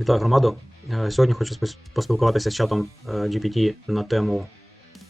Вітаю громаду. Е, Сьогодні хочу поспілкуватися з чатом е, GPT на тему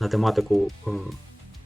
на тематику, е,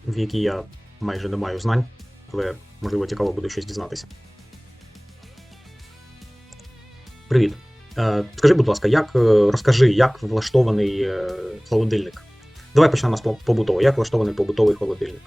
в якій я майже не маю знань, але можливо цікаво буде щось дізнатися. Привіт. Скажи, будь ласка, як розкажи, як влаштований холодильник? Давай почнемо з по- побутового. Як влаштований побутовий холодильник?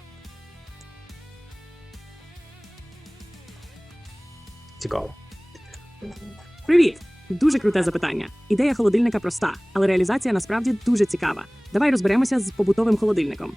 Цікаво. Привіт! Дуже круте запитання. Ідея холодильника проста, але реалізація насправді дуже цікава. Давай розберемося з побутовим холодильником.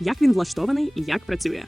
Як він влаштований і як працює.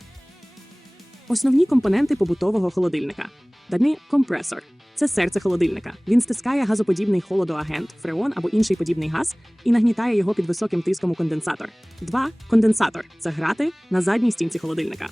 Основні компоненти побутового холодильника. Дані компресор. Це серце холодильника. Він стискає газоподібний холодоагент, фреон або інший подібний газ і нагнітає його під високим тиском у конденсатор. Два конденсатор це грати на задній стінці холодильника.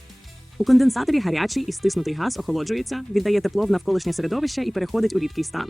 У конденсаторі гарячий і стиснутий газ охолоджується, віддає тепло в навколишнє середовище і переходить у рідкий стан.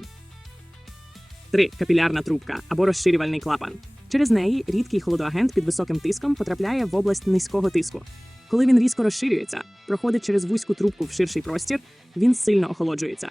3. Капілярна трубка або розширювальний клапан. Через неї рідкий холодоагент під високим тиском потрапляє в область низького тиску. Коли він різко розширюється, проходить через вузьку трубку в ширший простір, він сильно охолоджується.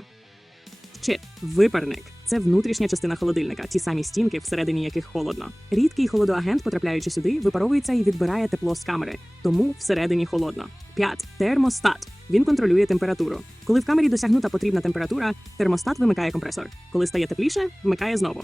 Чи випарник це внутрішня частина холодильника, ті самі стінки, всередині яких холодно. Рідкий холодоагент, потрапляючи сюди, випаровується і відбирає тепло з камери, тому всередині холодно. 5. Термостат. Він контролює температуру. Коли в камері досягнута потрібна температура, термостат вимикає компресор. Коли стає тепліше, вмикає знову.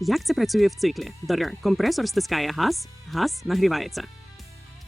Як це працює в циклі? Др. Компресор стискає газ, газ нагрівається.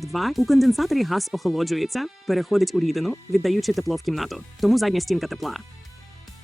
2. У конденсаторі газ охолоджується, переходить у рідину, віддаючи тепло в кімнату. Тому задня стінка тепла.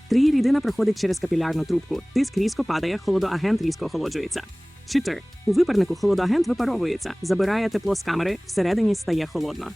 3. Рідина проходить через капілярну трубку. Тиск різко падає, холодоагент різко охолоджується. 4. У випарнику холодоагент випаровується, забирає тепло з камери, всередині стає холодно.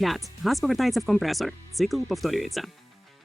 5. Газ повертається в компресор. Цикл повторюється.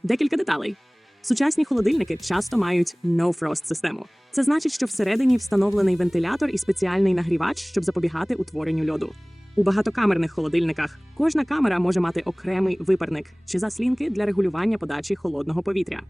Декілька деталей. Сучасні холодильники часто мають no-frost систему. Це значить, що всередині встановлений вентилятор і спеціальний нагрівач, щоб запобігати утворенню льоду. У багатокамерних холодильниках кожна камера може мати окремий випарник чи заслінки для регулювання подачі холодного повітря.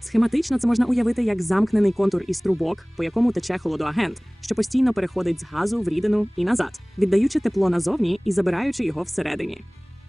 Схематично це можна уявити як замкнений контур із трубок, по якому тече холодоагент, що постійно переходить з газу в рідину і назад, віддаючи тепло назовні і забираючи його всередині.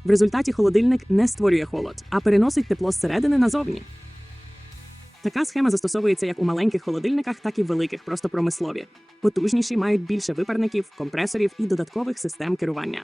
В результаті холодильник не створює холод, а переносить тепло зсередини назовні. Така схема застосовується як у маленьких холодильниках, так і в великих, просто промислові. Потужніші мають більше випарників, компресорів і додаткових систем керування.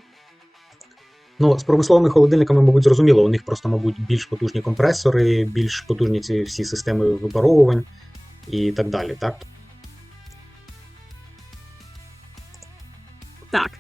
Ну, з промисловими холодильниками, мабуть, зрозуміло, у них просто, мабуть, більш потужні компресори, більш потужні ці всі системи випаровувань і так далі, так? Так,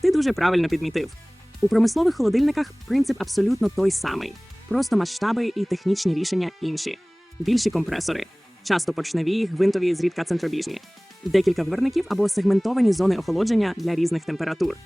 ти дуже правильно підмітив. У промислових холодильниках принцип абсолютно той самий, просто масштаби і технічні рішення інші. Більші компресори, часто поршневі, гвинтові, зрідка центробіжні, декілька виверників або сегментовані зони охолодження для різних температур,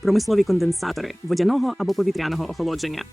промислові конденсатори водяного або повітряного охолодження,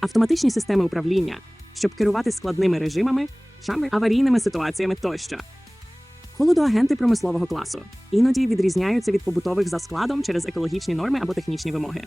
автоматичні системи управління, щоб керувати складними режимами, шами, аварійними ситуаціями тощо. Холодоагенти промислового класу іноді відрізняються від побутових за складом через екологічні норми або технічні вимоги.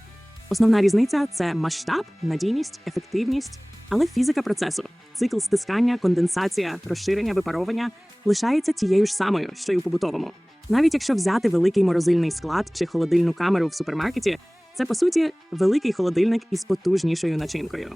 Основна різниця це масштаб, надійність, ефективність, але фізика процесу, цикл стискання, конденсація, розширення, випаровування лишається тією ж самою, що й у побутовому. Навіть якщо взяти великий морозильний склад чи холодильну камеру в супермаркеті, це по суті великий холодильник із потужнішою начинкою.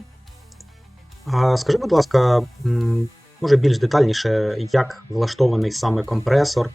А скажи, будь ласка, може більш детальніше, як влаштований саме компресор?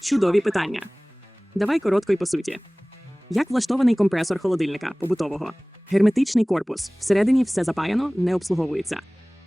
Чудові питання. Давай коротко і по суті. Як влаштований компресор холодильника побутового? Герметичний корпус. Всередині все запаяно, не обслуговується.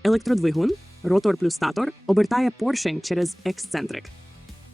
Електродвигун, ротор плюс статор обертає поршень через ексцентрик.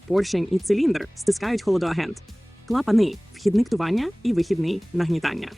Поршень і циліндр стискають холодоагент. Клапани вхідник тування і вихідний нагнітання.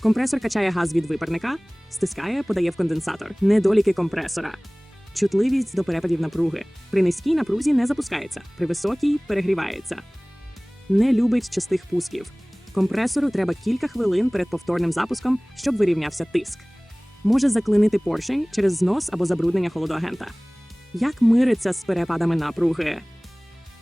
Компресор качає газ від випарника, стискає, подає в конденсатор. Недоліки компресора. Чутливість до перепадів напруги. При низькій напрузі не запускається, при високій перегрівається. Не любить частих пусків. Компресору треба кілька хвилин перед повторним запуском, щоб вирівнявся тиск. Може заклинити поршень через знос або забруднення холодоагента. Як мириться з перепадами напруги?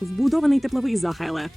Вбудований тепловий захайле.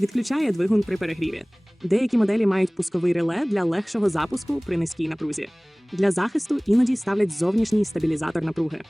Відключає двигун при перегріві. Деякі моделі мають пусковий реле для легшого запуску при низькій напрузі. Для захисту іноді ставлять зовнішній стабілізатор напруги.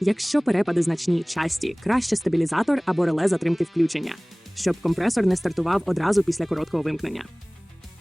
Якщо перепади значні часті, краще стабілізатор або реле затримки включення, щоб компресор не стартував одразу після короткого вимкнення.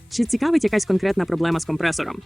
Чи цікавить якась конкретна проблема з компресором?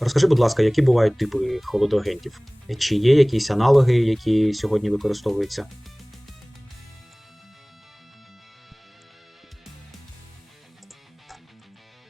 Розкажи, будь ласка, які бувають типи холодоагентів? Чи є якісь аналоги, які сьогодні використовуються?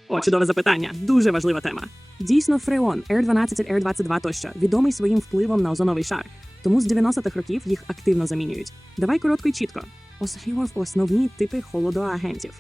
О, чудове запитання. Дуже важлива тема. Дійсно, фреон, R12, R22 тощо відомий своїм впливом на озоновий шар. Тому з 90-х років їх активно замінюють. Давай коротко і чітко. Ось основні типи холодоагентів.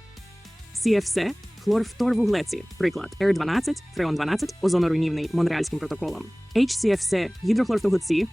CFC – хлорфторвуглеці, приклад R12, фреон 12, озоноруйнівний Монреальським протоколом. HCFC – гідрохлортуглеці,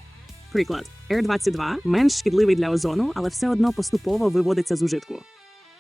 приклад R22 менш шкідливий для озону, але все одно поступово виводиться з ужитку.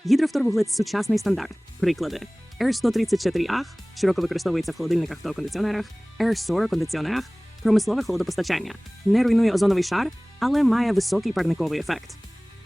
Гідрофторвуглець сучасний стандарт. Приклади: R134А широко використовується в холодильниках та кондиціонерах, R40 кондиціонерах, промислове холодопостачання. Не руйнує озоновий шар, але має високий парниковий ефект.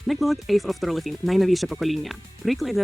Неклок Ейфофторолефін – найновіше покоління. Приклад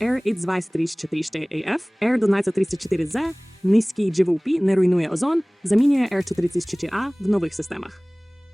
додання книжної ради. R824AF, R1234Z, низький GVP не руйнує озон, замінює R134A в нових системах.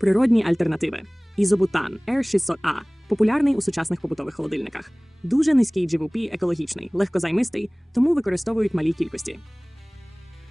Природні альтернативи. Ізобутан R600A популярний у сучасних побутових холодильниках. Дуже низький GVP, екологічний, легкозаймистий, тому використовують малі кількості.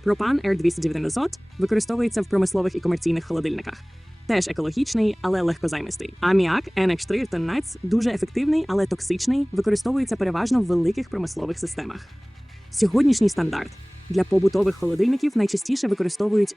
Пропан R290 використовується в промислових і комерційних холодильниках. Теж екологічний, але легкозаймистий. Аміак NX3 Tonnights дуже ефективний, але токсичний, використовується переважно в великих промислових системах. Сьогоднішній стандарт для побутових холодильників найчастіше використовують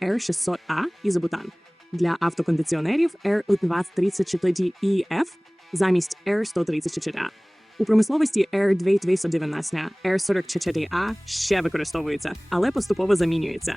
R600A ізобутан. Для автокондиціонерів R234EF замість R134A. У промисловості R2219, R44A ще використовується, але поступово замінюється.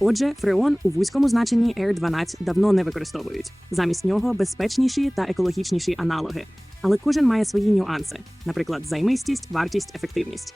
Отже, фреон у вузькому значенні R12 давно не використовують. Замість нього безпечніші та екологічніші аналоги. Але кожен має свої нюанси, наприклад, займистість, вартість, ефективність.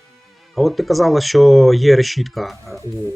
А от ти казала, що є решітка е, у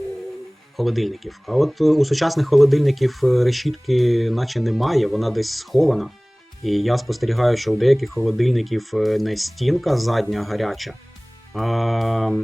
холодильників. А от е, у сучасних холодильників е, решітки, наче немає, вона десь схована. І я спостерігаю, що у деяких холодильників не стінка задня гаряча, а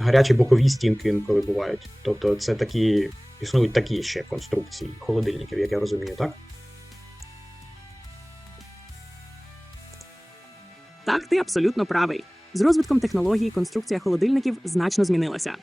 гарячі бокові стінки інколи бувають. Тобто це такі, існують такі ще конструкції холодильників, як я розумію, так? Так, ти абсолютно правий. З розвитком технологій конструкція холодильників значно змінилася.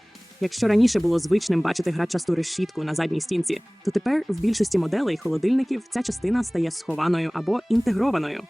Якщо раніше було звичним бачити грачасту решітку на задній стінці, то тепер в більшості моделей холодильників ця частина стає схованою або інтегрованою.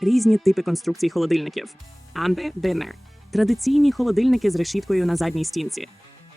Різні типи конструкцій холодильників. Анбе Бенер традиційні холодильники з решіткою на задній стінці.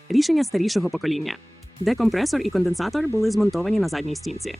Рішення старішого покоління, де компресор і конденсатор були змонтовані на задній стінці.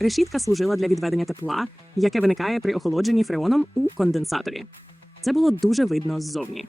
Решітка служила для відведення тепла, яке виникає при охолодженні фреоном у конденсаторі. Це було дуже видно ззовні.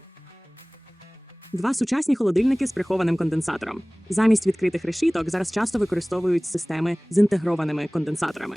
Два сучасні холодильники з прихованим конденсатором. Замість відкритих решіток зараз часто використовують системи з інтегрованими конденсаторами.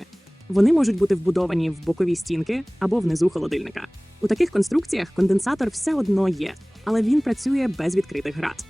Вони можуть бути вбудовані в бокові стінки або внизу холодильника. У таких конструкціях конденсатор все одно є, але він працює без відкритих град.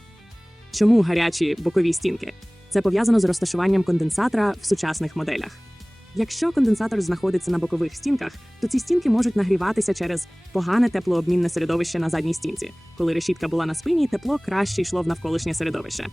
Чому гарячі бокові стінки? Це пов'язано з розташуванням конденсатора в сучасних моделях. Якщо конденсатор знаходиться на бокових стінках, то ці стінки можуть нагріватися через погане теплообмінне середовище на задній стінці. Коли решітка була на спині, тепло краще йшло в навколишнє середовище.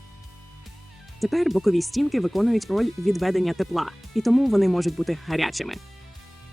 Тепер бокові стінки виконують роль відведення тепла, і тому вони можуть бути гарячими.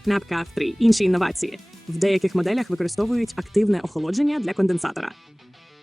NAPCAF 3 інші інновації. В деяких моделях використовують активне охолодження для конденсатора,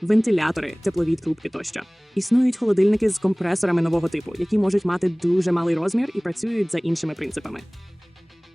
вентилятори, теплові трубки тощо. Існують холодильники з компресорами нового типу, які можуть мати дуже малий розмір і працюють за іншими принципами.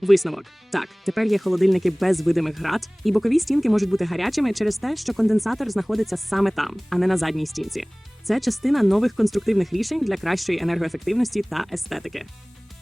Висновок так, тепер є холодильники без видимих град, і бокові стінки можуть бути гарячими через те, що конденсатор знаходиться саме там, а не на задній стінці. Це частина нових конструктивних рішень для кращої енергоефективності та естетики.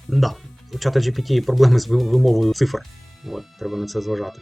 Да. У чата проблеми з вимовою цифр. От, треба на це зважати.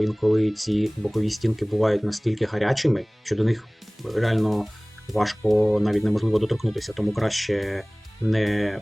Інколи ці бокові стінки бувають настільки гарячими, що до них реально важко, навіть неможливо доторкнутися, тому краще не,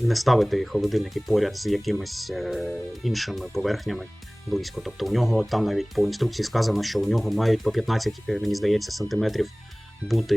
не ставити холодильники поряд з якимись е, іншими поверхнями близько. Тобто у нього там навіть по інструкції сказано, що у нього мають по 15, е, мені здається, сантиметрів бути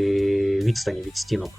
відстані від стінок.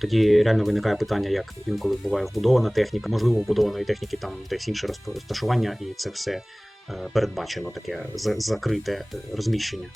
Тоді реально виникає питання, як інколи буває вбудована техніка. Можливо, вбудованої техніки там десь інше розташування, і це все е, передбачено, таке за- закрите е, розміщення.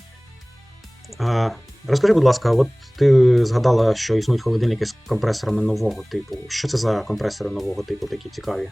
А, розкажи, будь ласка, от ти згадала, що існують холодильники з компресорами нового типу. Що це за компресори нового типу, такі цікаві?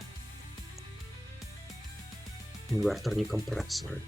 Інверторні компресори.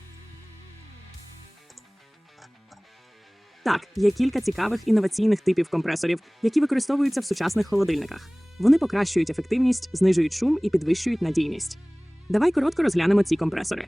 Так, є кілька цікавих інноваційних типів компресорів, які використовуються в сучасних холодильниках. Вони покращують ефективність, знижують шум і підвищують надійність. Давай коротко розглянемо ці компресори.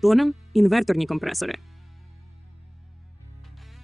Тоном інверторні компресори.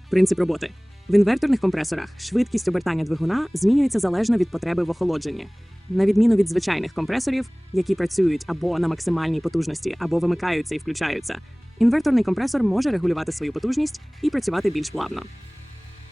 Принцип роботи. В інверторних компресорах швидкість обертання двигуна змінюється залежно від потреби в охолодженні. На відміну від звичайних компресорів, які працюють або на максимальній потужності, або вимикаються і включаються, інверторний компресор може регулювати свою потужність і працювати більш плавно.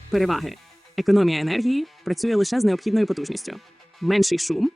Переваги: економія енергії працює лише з необхідною потужністю, менший шум,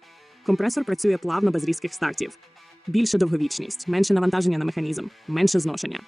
компресор працює плавно без різких стартів, більша довговічність, менше навантаження на механізм, менше зношення.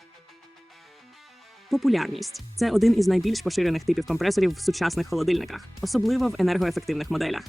Популярність це один із найбільш поширених типів компресорів в сучасних холодильниках, особливо в енергоефективних моделях.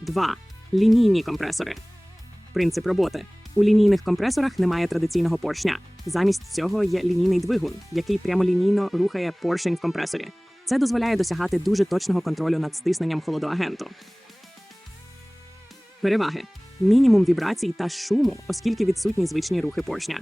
2. Лінійні компресори. Принцип роботи. У лінійних компресорах немає традиційного поршня. Замість цього є лінійний двигун, який прямолінійно рухає поршень в компресорі. Це дозволяє досягати дуже точного контролю над стисненням холодоагенту. Переваги: мінімум вібрацій та шуму, оскільки відсутні звичні рухи поршня.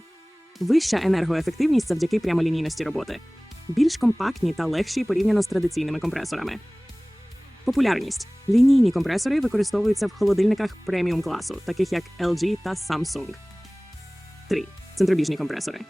Вища енергоефективність завдяки прямолінійності роботи. Більш компактні та легші порівняно з традиційними компресорами. Популярність. Лінійні компресори використовуються в холодильниках преміум класу, таких як LG та Samsung. 3. Центробіжні компресори.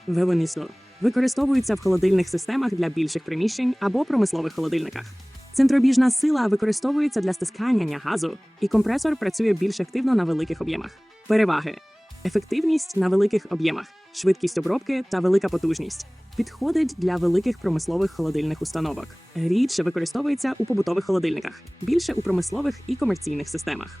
Велонісо. Використовуються в холодильних системах для більших приміщень або промислових холодильниках. Центробіжна сила використовується для стискання газу, і компресор працює більш активно на великих об'ємах. Переваги: ефективність на великих об'ємах, швидкість обробки та велика потужність. Підходить для великих промислових холодильних установок. Рідше використовується у побутових холодильниках, більше у промислових і комерційних системах.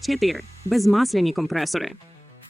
4. Безмасляні компресори.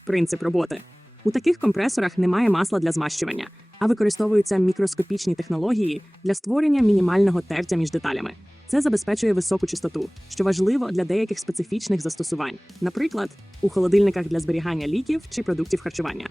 Принцип роботи. У таких компресорах немає масла для змащування, а використовуються мікроскопічні технології для створення мінімального тертя між деталями. Це забезпечує високу чистоту, що важливо для деяких специфічних застосувань, наприклад, у холодильниках для зберігання ліків чи продуктів харчування.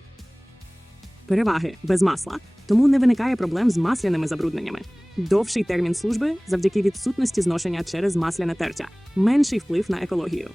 Переваги без масла, тому не виникає проблем з масляними забрудненнями. Довший термін служби завдяки відсутності зношення через масляне тертя, менший вплив на екологію.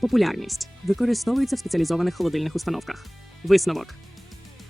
Популярність використовується в спеціалізованих холодильних установках. Висновок.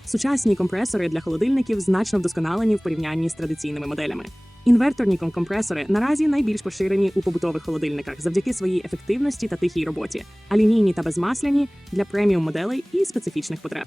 Сучасні компресори для холодильників значно вдосконалені в порівнянні з традиційними моделями. Інверторні компресори наразі найбільш поширені у побутових холодильниках завдяки своїй ефективності та тихій роботі, а лінійні та безмасляні для преміум моделей і специфічних потреб.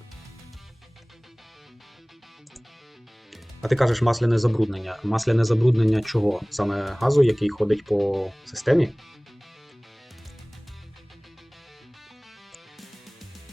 А ти кажеш масляне забруднення. Масляне забруднення чого? Саме газу, який ходить по системі?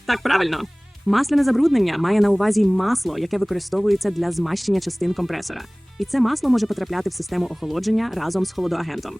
Так, правильно. Масляне забруднення має на увазі масло, яке використовується для змащення частин компресора. І це масло може потрапляти в систему охолодження разом з холодоагентом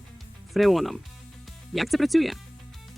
фреоном. Як це працює?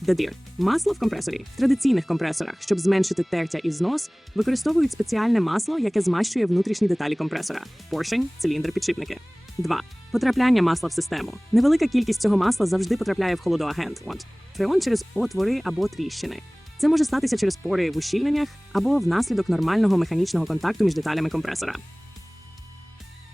Дедір. Масло в компресорі в традиційних компресорах, щоб зменшити тертя і знос, використовують спеціальне масло, яке змащує внутрішні деталі компресора поршень, циліндр, підшипники. 2. Потрапляння масла в систему. Невелика кількість цього масла завжди потрапляє в холодоагент. От фреон через отвори або тріщини. Це може статися через пори в ущільненнях або внаслідок нормального механічного контакту між деталями компресора.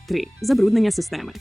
3. Забруднення системи.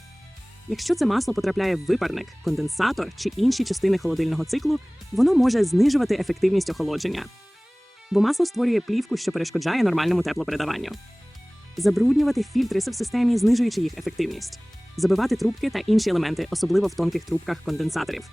Якщо це масло потрапляє в випарник, конденсатор чи інші частини холодильного циклу, воно може знижувати ефективність охолодження. Бо масло створює плівку, що перешкоджає нормальному теплопередаванню. Забруднювати фільтри в системі, знижуючи їх ефективність. Забивати трубки та інші елементи, особливо в тонких трубках конденсаторів.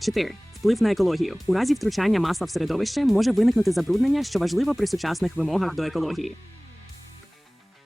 4. Вплив на екологію. У разі втручання масла в середовище може виникнути забруднення, що важливо при сучасних вимогах до екології.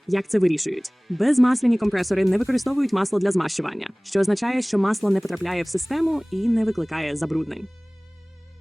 Як це вирішують? Безмасляні компресори не використовують масло для змащування, що означає, що масло не потрапляє в систему і не викликає забруднень.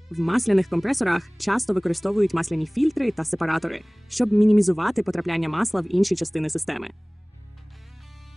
В масляних компресорах часто використовують масляні фільтри та сепаратори, щоб мінімізувати потрапляння масла в інші частини системи.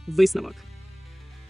Висновок.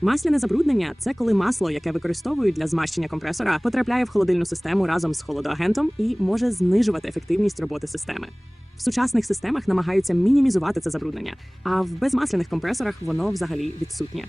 Масляне забруднення це коли масло, яке використовують для змащення компресора, потрапляє в холодильну систему разом з холодоагентом і може знижувати ефективність роботи системи. В сучасних системах намагаються мінімізувати це забруднення, а в безмасляних компресорах воно взагалі відсутнє.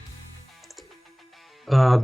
А,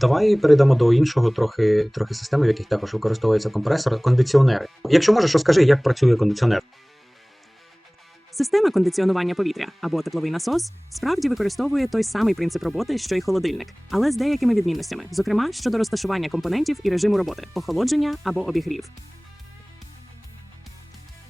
давай перейдемо до іншого трохи, трохи системи, в яких також використовується компресор, кондиціонери. Якщо можеш, розкажи, як працює кондиціонер. Система кондиціонування повітря або тепловий насос справді використовує той самий принцип роботи, що й холодильник, але з деякими відмінностями, зокрема щодо розташування компонентів і режиму роботи, охолодження або обігрів.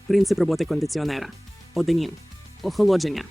Принцип роботи кондиціонера. Оденін. Охолодження.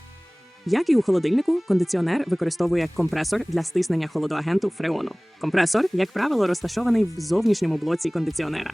Як і у холодильнику, кондиціонер використовує компресор для стиснення холодоагенту фреону. Компресор, як правило, розташований в зовнішньому блоці кондиціонера.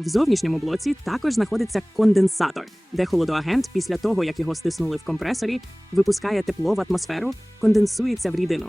В зовнішньому блоці також знаходиться конденсатор, де холодоагент, після того як його стиснули в компресорі, випускає тепло в атмосферу, конденсується в рідину.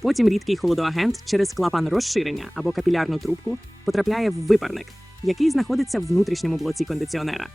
Потім рідкий холодоагент через клапан розширення або капілярну трубку потрапляє в випарник, який знаходиться в внутрішньому блоці кондиціонера.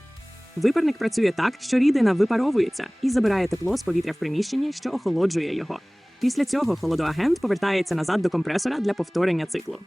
Випарник працює так, що рідина випаровується і забирає тепло з повітря в приміщенні, що охолоджує його. Після цього холодоагент повертається назад до компресора для повторення циклу.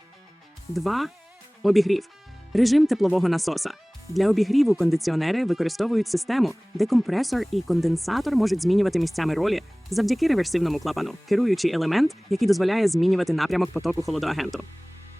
2. Обігрів. Режим теплового насоса. Для обігріву кондиціонери використовують систему, де компресор і конденсатор можуть змінювати місцями ролі завдяки реверсивному клапану, керуючий елемент, який дозволяє змінювати напрямок потоку холодоагенту.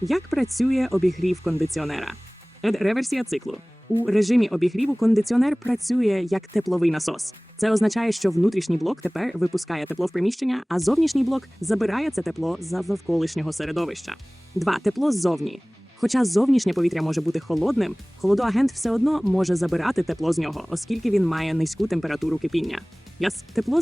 Як працює обігрів кондиціонера? Реверсія циклу. У режимі обігріву кондиціонер працює як тепловий насос. Це означає, що внутрішній блок тепер випускає тепло в приміщення, а зовнішній блок забирає це тепло за навколишнього середовища. 2. Тепло ззовні. Хоча зовнішнє повітря може бути холодним, холодоагент все одно може забирати тепло з нього, оскільки він має низьку температуру кипіння. Яс, тепло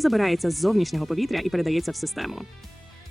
забирається з зовнішнього повітря і передається в систему.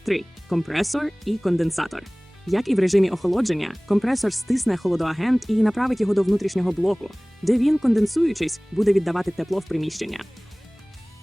3. Компресор і конденсатор. Як і в режимі охолодження, компресор стисне холодоагент і направить його до внутрішнього блоку, де він, конденсуючись, буде віддавати тепло в приміщення.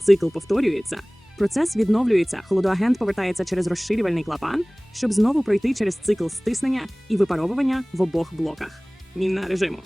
Цикл повторюється. Процес відновлюється, холодоагент повертається через розширювальний клапан, щоб знову пройти через цикл стиснення і випаровування в обох блоках. Зміна режиму.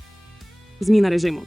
Зміна режиму.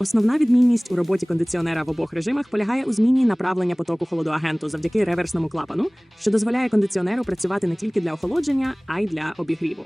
Основна відмінність у роботі кондиціонера в обох режимах полягає у зміні направлення потоку холодоагенту завдяки реверсному клапану, що дозволяє кондиціонеру працювати не тільки для охолодження, а й для обігріву.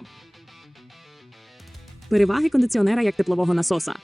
Переваги кондиціонера як теплового насоса.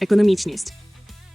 Економічність.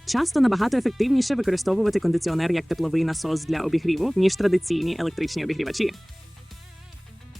Часто набагато ефективніше використовувати кондиціонер як тепловий насос для обігріву, ніж традиційні електричні обігрівачі.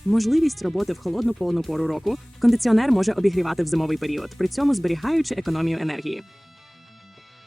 Можливість роботи в холодну повну пору року кондиціонер може обігрівати в зимовий період, при цьому зберігаючи економію енергії.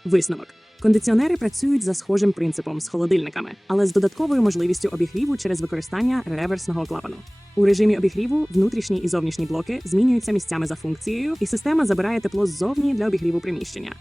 Висновок. Кондиціонери працюють за схожим принципом з холодильниками, але з додатковою можливістю обігріву через використання реверсного клапану. У режимі обігріву внутрішні і зовнішні блоки змінюються місцями за функцією, і система забирає тепло ззовні для обігріву приміщення.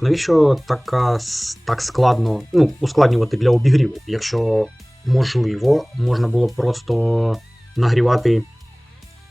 Навіщо така, так складно ну, ускладнювати для обігріву? Якщо можливо, можна було просто нагрівати,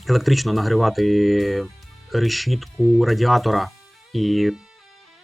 електрично нагрівати решітку радіатора і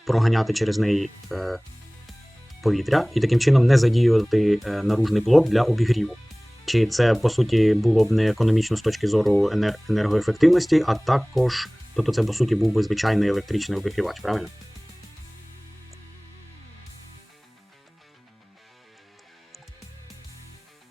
проганяти через неї е, повітря, і таким чином не задіювати е, наружний блок для обігріву. Чи це по суті було б не економічно з точки зору енер- енергоефективності, а також, тобто це по суті був би звичайний електричний обігрівач, правильно?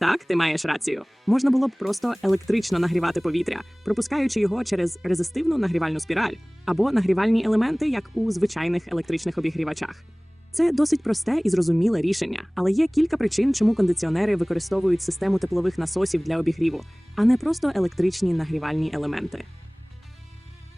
Так, ти маєш рацію. Можна було б просто електрично нагрівати повітря, пропускаючи його через резистивну нагрівальну спіраль або нагрівальні елементи, як у звичайних електричних обігрівачах. Це досить просте і зрозуміле рішення, але є кілька причин, чому кондиціонери використовують систему теплових насосів для обігріву, а не просто електричні нагрівальні елементи.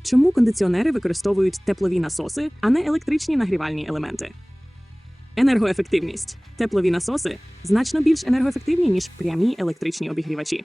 Чому кондиціонери використовують теплові насоси, а не електричні нагрівальні елементи? Енергоефективність. Теплові насоси значно більш енергоефективні, ніж прямі електричні обігрівачі.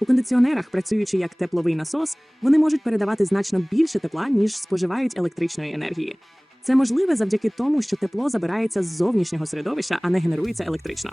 У кондиціонерах, працюючи як тепловий насос, вони можуть передавати значно більше тепла, ніж споживають електричної енергії. Це можливе завдяки тому, що тепло забирається з зовнішнього середовища, а не генерується електрично.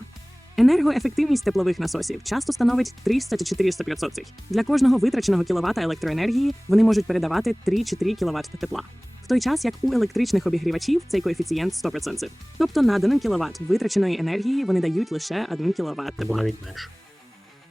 Енергоефективність теплових насосів часто становить 300 чи 400%. Для кожного витраченого кіловата електроенергії вони можуть передавати 3 чи 3 кВт тепла. Той час як у електричних обігрівачів цей коефіцієнт 100%. Тобто на 1 кВт витраченої енергії вони дають лише 1 кВт тепла. навіть менше.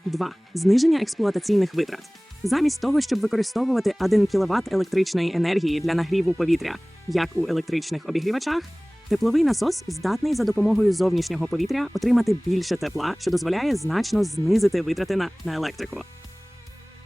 2. Зниження експлуатаційних витрат. Замість того, щоб використовувати 1 кВт електричної енергії для нагріву повітря, як у електричних обігрівачах, тепловий насос здатний за допомогою зовнішнього повітря отримати більше тепла, що дозволяє значно знизити витрати на, на електрику.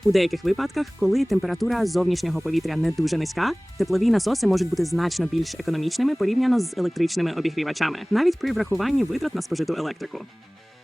У деяких випадках, коли температура зовнішнього повітря не дуже низька, теплові насоси можуть бути значно більш економічними порівняно з електричними обігрівачами, навіть при врахуванні витрат на спожиту електрику.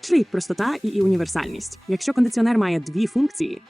3. простота і універсальність. Якщо кондиціонер має дві функції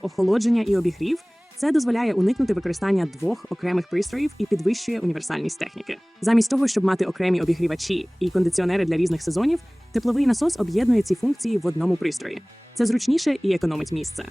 охолодження і обігрів, це дозволяє уникнути використання двох окремих пристроїв і підвищує універсальність техніки. Замість того, щоб мати окремі обігрівачі і кондиціонери для різних сезонів, тепловий насос об'єднує ці функції в одному пристрої. Це зручніше і економить місце.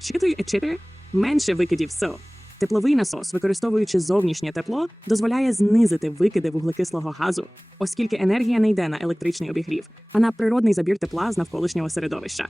4 4 менше викидів СО. Тепловий насос, використовуючи зовнішнє тепло, дозволяє знизити викиди вуглекислого газу, оскільки енергія не йде на електричний обігрів, а на природний забір тепла з навколишнього середовища.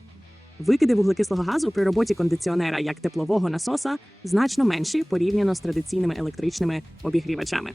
Викиди вуглекислого газу при роботі кондиціонера як теплового насоса значно менші порівняно з традиційними електричними обігрівачами.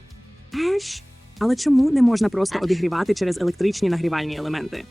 Еш! Але чому не можна просто обігрівати через електричні нагрівальні елементи?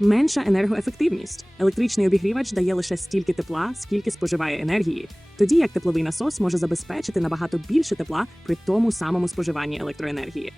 Менша енергоефективність. Електричний обігрівач дає лише стільки тепла, скільки споживає енергії, тоді як тепловий насос може забезпечити набагато більше тепла при тому самому споживанні електроенергії.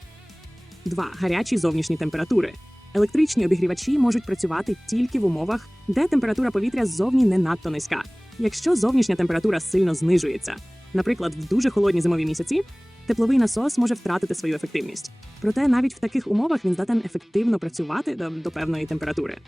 2. Гарячі зовнішні температури. Електричні обігрівачі можуть працювати тільки в умовах, де температура повітря ззовні не надто низька. Якщо зовнішня температура сильно знижується, наприклад, в дуже холодні зимові місяці, тепловий насос може втратити свою ефективність. Проте навіть в таких умовах він здатен ефективно працювати до, до певної температури.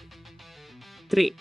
3.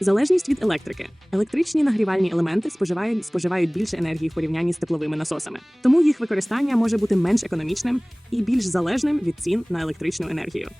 Залежність від електрики. Електричні нагрівальні елементи споживають, споживають більше енергії в порівнянні з тепловими насосами, тому їх використання може бути менш економічним і більш залежним від цін на електричну енергію.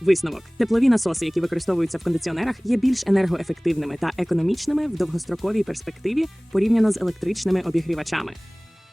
Висновок: теплові насоси, які використовуються в кондиціонерах, є більш енергоефективними та економічними в довгостроковій перспективі порівняно з електричними обігрівачами.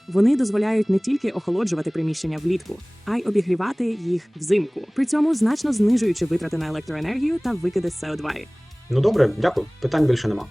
Вони дозволяють не тільки охолоджувати приміщення влітку, а й обігрівати їх взимку, при цьому значно знижуючи витрати на електроенергію та викиди СО2. Ну добре, дякую. Питань більше нема.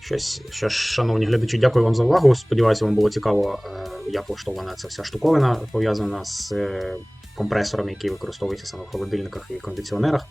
Щось, що ж, шановні глядачі, дякую вам за увагу. Сподіваюся, вам було цікаво, е, як влаштована ця вся штуковина, пов'язана з е, компресором, який використовується саме в холодильниках і кондиціонерах.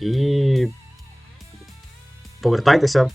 І повертайтеся,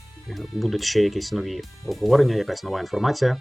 будуть ще якісь нові обговорення, якась нова інформація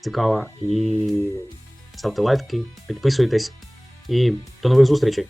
цікава. І ставте лайки, підписуйтесь. І до нових зустрічей!